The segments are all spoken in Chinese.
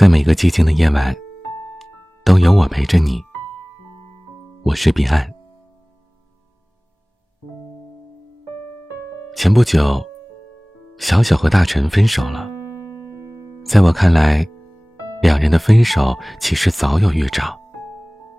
在每个寂静的夜晚，都有我陪着你。我是彼岸。前不久，小小和大陈分手了。在我看来，两人的分手其实早有预兆。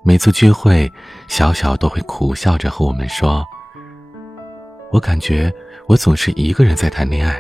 每次聚会，小小都会苦笑着和我们说：“我感觉我总是一个人在谈恋爱，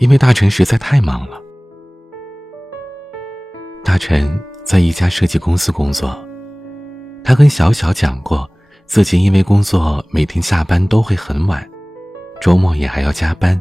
因为大臣实在太忙了。”晨在一家设计公司工作，他跟小小讲过，自己因为工作每天下班都会很晚，周末也还要加班，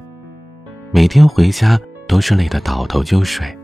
每天回家都是累得倒头就睡。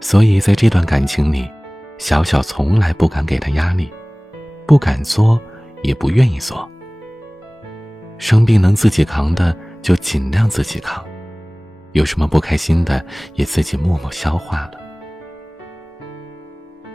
所以在这段感情里，小小从来不敢给他压力，不敢作，也不愿意作。生病能自己扛的就尽量自己扛，有什么不开心的也自己默默消化了。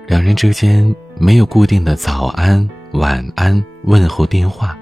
两人之间没有固定的早安、晚安问候电话，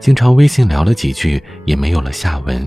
经常微信聊了几句也没有了下文，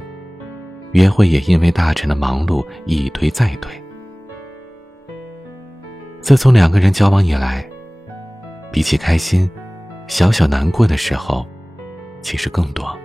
约会也因为大臣的忙碌一推再推。自从两个人交往以来，比起开心，小小难过的时候，其实更多。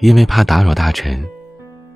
因为怕打扰大臣，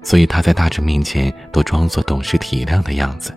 所以他在大臣面前都装作懂事体谅的样子。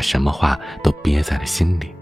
什么话都憋在了心里。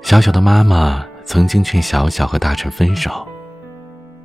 小小的妈妈曾经劝小小和大臣分手，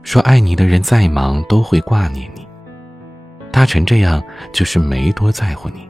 说爱你的人再忙都会挂念你，大臣这样就是没多在乎你。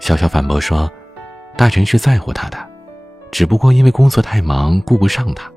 小小反驳说，大臣是在乎他的，只不过因为工作太忙顾不上他，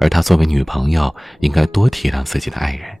而他作为女朋友应该多体谅自己的爱人。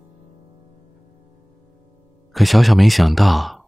可小小没想到。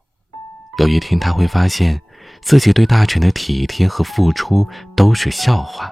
有一天，他会发现，自己对大臣的体贴和付出都是笑话。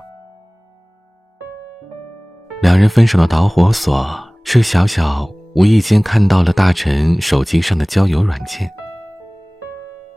两人分手的导火索是小小无意间看到了大臣手机上的交友软件。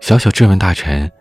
小小质问大臣：“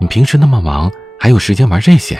你平时那么忙，还有时间玩这些？”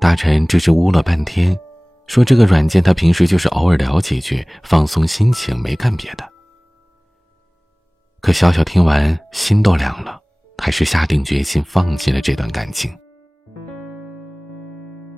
大臣支支吾吾了半天，说：“这个软件他平时就是偶尔聊几句，放松心情，没干别的。”可小小听完，心都凉了，还是下定决心放弃了这段感情。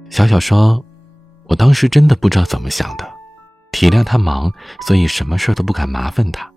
小小说：“我当时真的不知道怎么想的，体谅他忙，所以什么事都不敢麻烦他。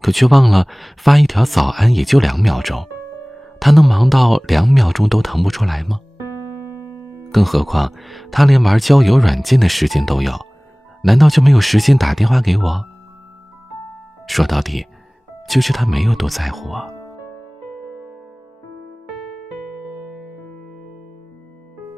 可却忘了发一条早安也就两秒钟，他能忙到两秒钟都腾不出来吗？更何况他连玩交友软件的时间都有，难道就没有时间打电话给我？说到底。”就是他没有多在乎我。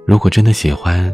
如果真的喜欢，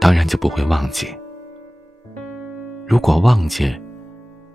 当然就不会忘记。如果忘记，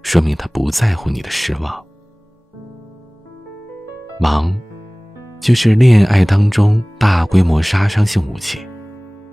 说明他不在乎你的失望。忙，就是恋爱当中大规模杀伤性武器，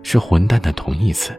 是混蛋的同义词。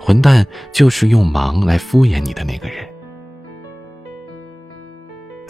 混蛋就是用忙来敷衍你的那个人。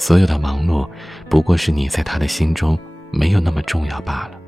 所有的忙碌，不过是你在他的心中没有那么重要罢了。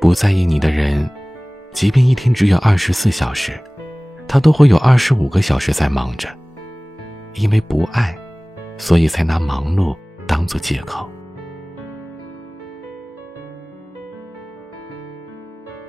不在意你的人，即便一天只有二十四小时，他都会有二十五个小时在忙着。因为不爱，所以才拿忙碌当做借口。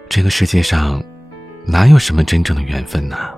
这个世界上，哪有什么真正的缘分呢？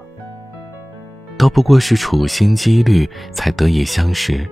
都不过是处心积虑才得以相识，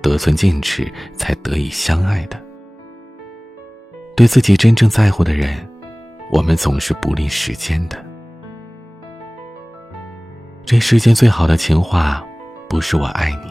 得寸进尺才得以相爱的。对自己真正在乎的人，我们总是不吝时间的。这世间最好的情话，不是我爱你，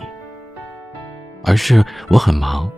而是我很忙，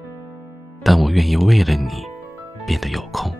但我愿意为了你变得有空，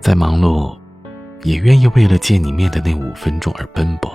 在忙碌。也愿意为了见你面的那五分钟而奔波，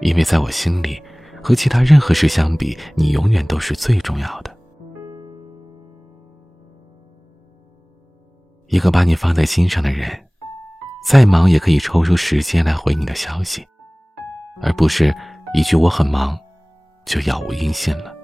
因为在我心里，和其他任何事相比，你永远都是最重要的。一个把你放在心上的人，再忙也可以抽出时间来回你的消息，而不是一句“我很忙”就杳无音信了。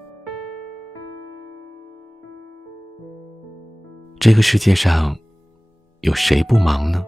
这个世界上，有谁不忙呢？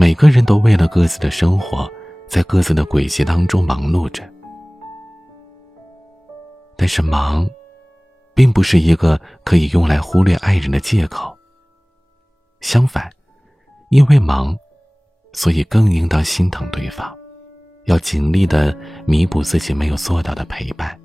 每个人都为了各自的生活，在各自的轨迹当中忙碌着。但是忙，并不是一个可以用来忽略爱人的借口。相反，因为忙，所以更应当心疼对方，要尽力的弥补自己没有做到的陪伴。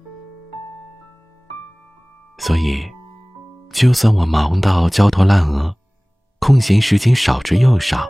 所以，就算我忙到焦头烂额，空闲时间少之又少，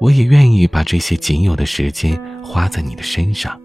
我也愿意把这些仅有的时间花在你的身上。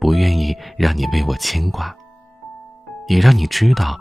不愿意让你为我牵挂，也让你知道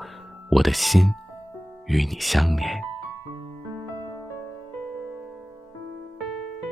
我的心与你相连。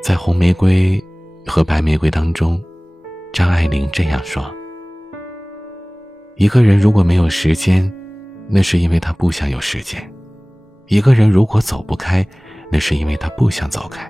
在红玫瑰和白玫瑰当中，张爱玲这样说：“一个人如果没有时间，那是因为他不想有时间；一个人如果走不开，那是因为他不想走开；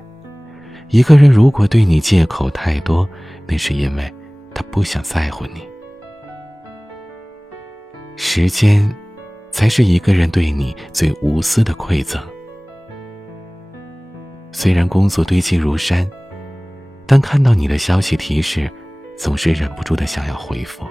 一个人如果对你借口太多，那是因为……”他不想在乎你，时间，才是一个人对你最无私的馈赠。虽然工作堆积如山，但看到你的消息提示，总是忍不住的想要回复。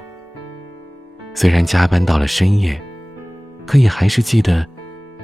虽然加班到了深夜，可也还是记得，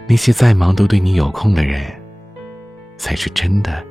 那些再忙都对你有空的人，才是真的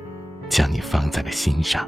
将你放在了心上。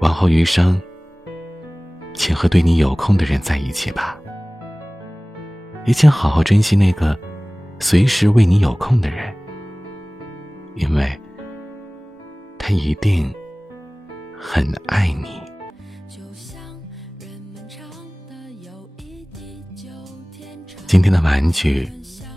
往后余生，请和对你有空的人在一起吧。也请好好珍惜那个随时为你有空的人，因为他一定很爱你。今天的玩具，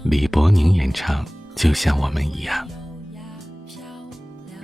李伯宁演唱《就像我们一样》。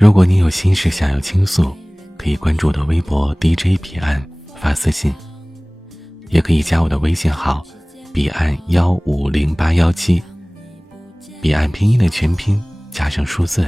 如果你有心事想要倾诉。可以关注我的微博 DJ 彼岸发私信，也可以加我的微信号彼岸幺五零八幺七，彼岸拼音的全拼加上数字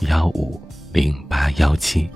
幺五零八幺七。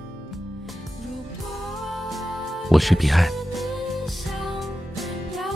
我是彼岸，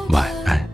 晚安。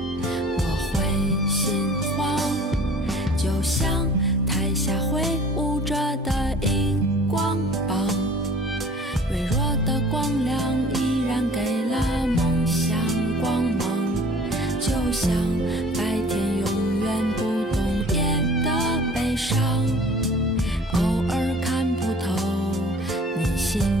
像